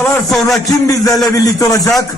dakikalar sonra kim bizlerle birlikte olacak?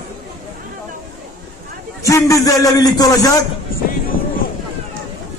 Kim bizlerle birlikte olacak?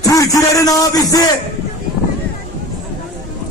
Türkülerin abisi.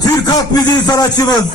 Türk halk müziği sanatçımız.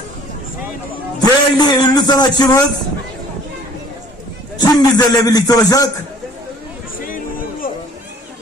Değerli ünlü sanatçımız. Kim bizlerle birlikte olacak?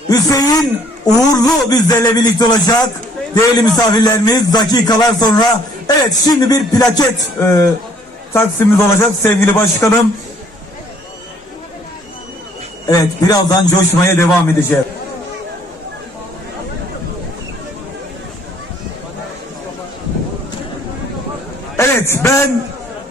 Hüseyin Uğurlu bizlerle birlikte olacak. Değerli misafirlerimiz dakikalar sonra. Evet şimdi bir plaket e, taksimimiz olacak sevgili başkanım. Evet birazdan coşmaya devam edeceğiz. Evet ben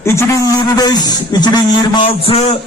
2025-2026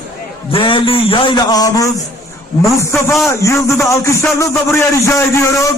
değerli yayla ağamız Mustafa Yıldız'ı alkışlarınızla buraya rica ediyorum.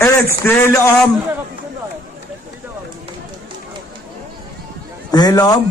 Evet değerli ağam. Değerli ağam.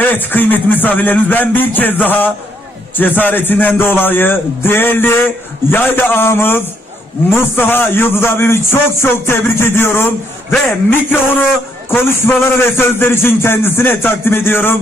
Evet kıymetli misafirlerimiz ben bir kez daha cesaretinden dolayı değerli yayla ağamız Mustafa Yıldız abimi çok çok tebrik ediyorum ve mikrofonu konuşmaları ve sözler için kendisine takdim ediyorum.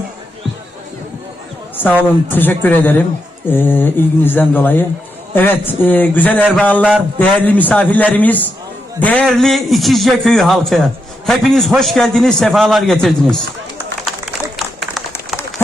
Sağ olun, teşekkür ederim e, ilginizden dolayı. Evet, e, güzel erbağlılar, değerli misafirlerimiz, değerli İkizce Köyü halkı. Hepiniz hoş geldiniz, sefalar getirdiniz.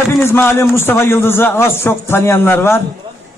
Hepiniz malum Mustafa Yıldız'ı az çok tanıyanlar var.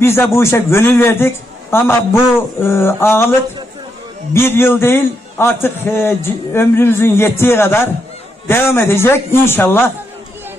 Biz de bu işe gönül verdik. Ama bu e, ağalık bir yıl değil artık e, ömrümüzün yettiği kadar devam edecek inşallah.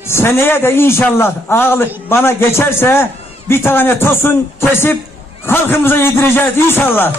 Seneye de inşallah ağalık bana geçerse bir tane tosun kesip halkımıza yedireceğiz inşallah.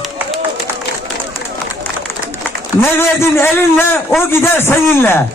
Ne verdin elinle o gider seninle.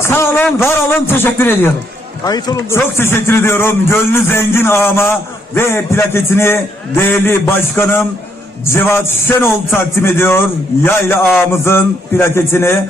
Sağ olun, var olun, teşekkür ediyorum. Kayıt olundu. Çok teşekkür ediyorum gönlü zengin ağama ve plaketini değerli başkanım Cevat Şenol takdim ediyor. Yayla ağamızın plaketini.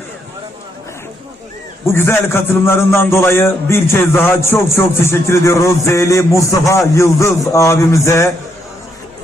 Bu güzel katılımlarından dolayı bir kez daha çok çok teşekkür ediyoruz. Değerli Mustafa Yıldız abimize.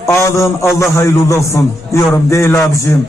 Ağlın Allah hayırlı olsun diyorum değerli abicim.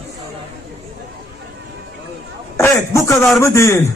Evet bu kadar mı değil.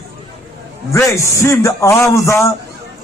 Ve şimdi ağamıza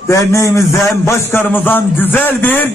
derneğimizden, başkanımızdan güzel bir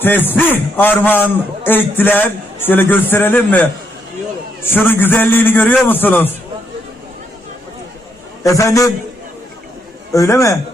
tesbih armağan ettiler. Şöyle gösterelim mi? Şunun güzelliğini görüyor musunuz? Efendim? Öyle mi?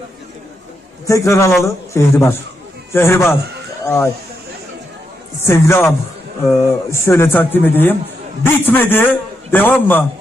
Tekrar alalım. Şehribar. Şehribar. Ay. Sevgili ağam, e, şöyle takdim edeyim. Bitmedi. Devam mı?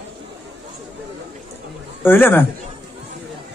Öyle mi?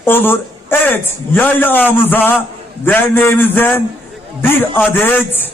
Olur. Evet, yayla ağamıza derneğimizden bir adet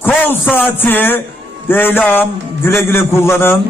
kol saati değerli ağam güle güle kullanın.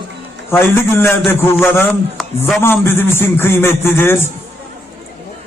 Hayırlı günlerde kullanın. Zaman bizim için kıymetlidir.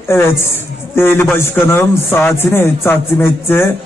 Evet, değerli başkanım saatini takdim etti.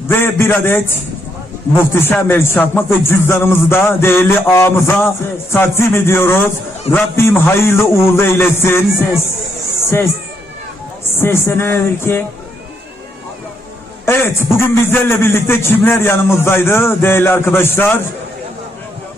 Ve bir adet muhteşem bir çakmak ve cüzdanımızı da değerli ağamıza takdim ediyoruz. Rabbim hayırlı uğurlu eylesin. Ses, ses, seslenebilir ki Evet, bugün bizlerle birlikte kimler yanımızdaydı değerli arkadaşlar?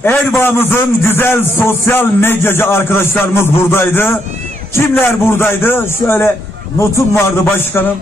Erbağımızın güzel sosyal medyacı arkadaşlarımız buradaydı. Kimler buradaydı? Şöyle notum vardı başkanım.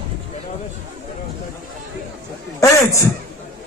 Evet,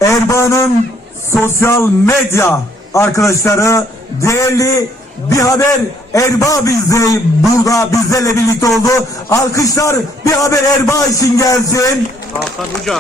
Erbağ'ın sosyal medya arkadaşları değerli bir haber Erbağ bizde burada bizlerle birlikte oldu. Alkışlar bir haber Erbağ için gelsin. Hakan Hoca.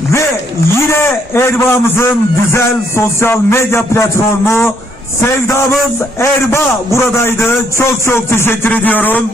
Ve yine Erbaa'mızın güzel sosyal medya platformu Sevdamız Erba buradaydı. Çok çok teşekkür ediyorum.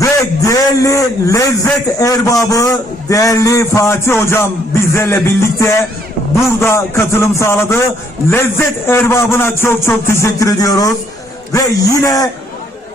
Ve değerli lezzet erbabı, değerli Fatih Hocam bizlerle birlikte burada katılım sağladı. Lezzet erbabına çok çok teşekkür ediyoruz. Ve yine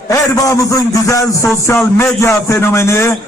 erbabımızın güzel sosyal medya fenomeni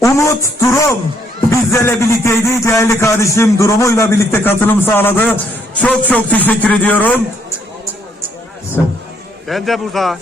Umut Durum bizlerle birlikteydi. Değerli kardeşim Durum'uyla birlikte katılım sağladı. Çok çok teşekkür ediyorum. Ben de burada.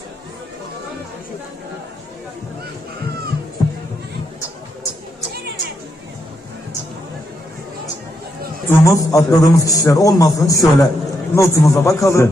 Notumuz, atladığımız kişiler olmasın. Şöyle notumuza bakalım.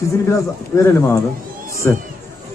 Çizini biraz verelim abi. Se.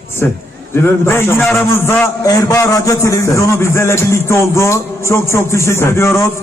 Se. Dilleri bir Ve daha yine aramızda Erbaa Radyo Televizyonu bizlerle birlikte oldu. Çok çok teşekkür ediyoruz.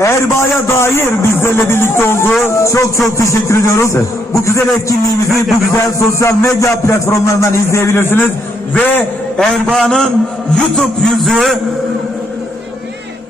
Erbaa'ya dair bizlerle birlikte oldu. Çok çok teşekkür ediyoruz. Evet. Bu güzel etkinliğimizi bu güzel sosyal medya platformlarından izleyebilirsiniz. Ve Erbaa'nın YouTube yüzü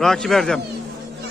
Rakip Erdem.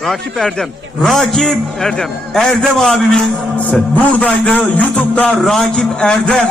Rakip Erdem. Rakip Erdem. Erdem abimiz Sen. buradaydı. YouTube'da Rakip Erdem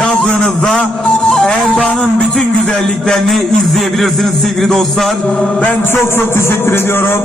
yazdığınızda Erdoğan'ın bütün güzelliklerini izleyebilirsiniz sevgili dostlar. Ben çok çok teşekkür ediyorum.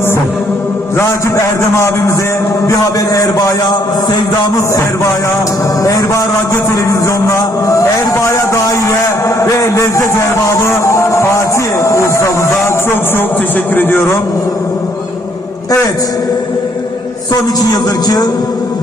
Rakip Erdem abimize, bir haber Erbaa'ya, sevdamız Erbaa'ya, Erbaa Radyo Televizyon'la, Erbaa'ya daire ve Lezzet Erbabı Fatih ustamıza çok çok teşekkür ediyorum. Evet, Son iki yıldır ki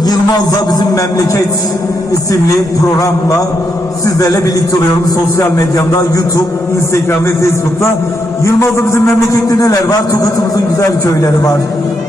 Yılmaz'la bizim memleket isimli programla sizlerle birlikte oluyorum. Sosyal medyamda YouTube, Instagram ve Facebook'ta. Yılmaz'la bizim memlekette neler var? Tokat'ımızın güzel köyleri var.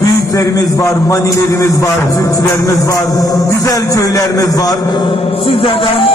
Büyüklerimiz var, manilerimiz var, türkülerimiz var, güzel köylerimiz var. Sizlerden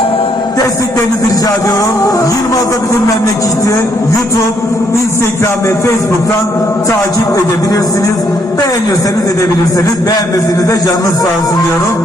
desteklerinizi rica ediyorum. Yılmaz'da bizim memleketi YouTube, Instagram ve Facebook'tan takip edebilirsiniz. Beğenirseniz edebilirsiniz. Beğenmeseniz de canınız sağ olsun diyorum.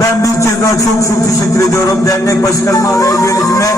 Ben bir kez daha çok çok teşekkür ediyorum. Dernek başkanıma ve yönetimine.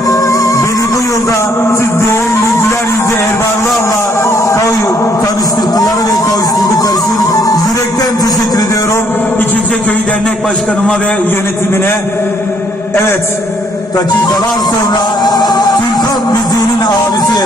Beni bu yılda siz değerli güler yüzlü erbarlarla tanıştırdıkları ve kavuşturdukları için yürekten teşekkür ediyorum. İkinci Köyü Dernek Başkanıma ve yönetimine. Evet, dakikalar sonra Türkan müziğinin abisi